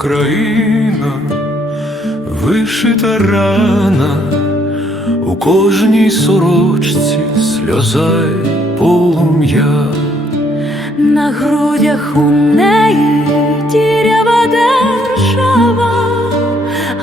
Україна, вишита рана, у кожній сорочці сльоза й полум'я. На грудях у неї дірява держава,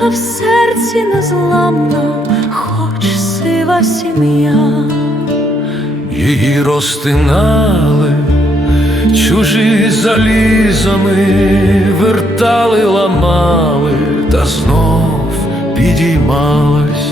а в серці незламна, хоч сива сім'я. Її розтинали, чужі залізами, вертали, ламали, та знов підіймалась.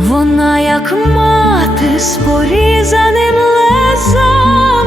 Вона, як мати, з порізаним лезами,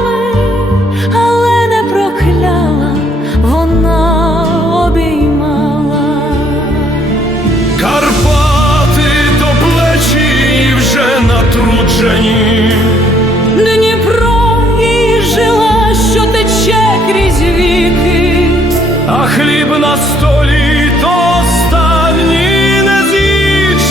на столі то останній не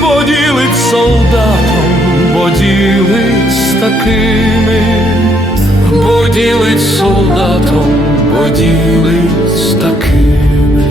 бо ділить солдатом, бо ділить з такими, бо ділить солдатом, бо ділить з такими.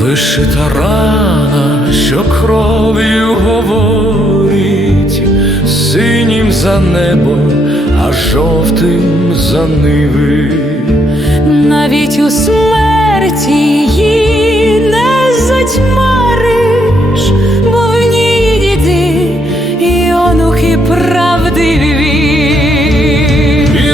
Вишита рана, що кров'ю говорить, синім за небо, жовтим за ниви. Навіть у смерті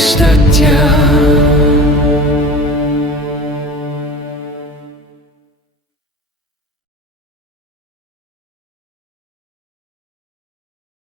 Вона моя